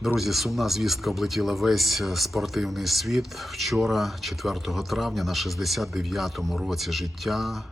Друзі, сумна звістка облетіла весь спортивний світ. Вчора, 4 травня, на 69-му році життя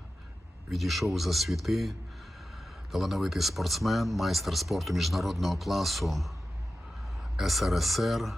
відійшов за світи талановитий спортсмен, майстер спорту міжнародного класу СРСР,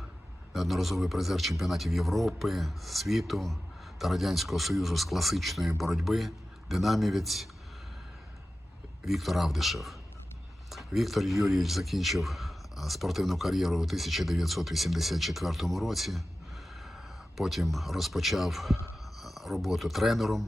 неодноразовий призер чемпіонатів Європи, світу та Радянського Союзу з класичної боротьби, динамівець Віктор Авдишев. Віктор Юрійович закінчив спортивну кар'єру у 1984 році. Потім розпочав роботу тренером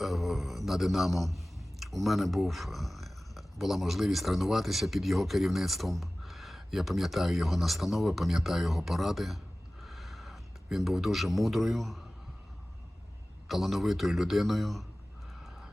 е, на Динамо. У мене був, е, була можливість тренуватися під його керівництвом. Я пам'ятаю його настанови, пам'ятаю його поради. Він був дуже мудрою, талановитою людиною,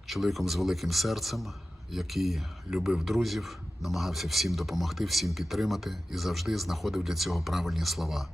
чоловіком з великим серцем, який любив друзів, намагався всім допомогти, всім підтримати і завжди знаходив для цього правильні слова.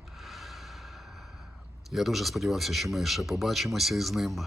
Я дуже сподівався, що ми ще побачимося із ним.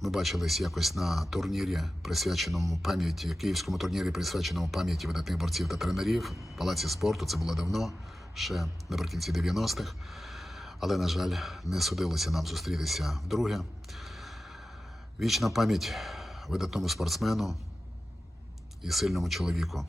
Ми бачились якось на турнірі, присвяченому пам'яті, київському турнірі, присвяченому пам'яті видатних борців та тренерів в палаці спорту. Це було давно, ще наприкінці 90-х. Але, на жаль, не судилося нам зустрітися вдруге. Вічна пам'ять видатному спортсмену і сильному чоловіку.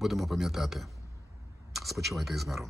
Будемо пам'ятати. Спочивайте із миром.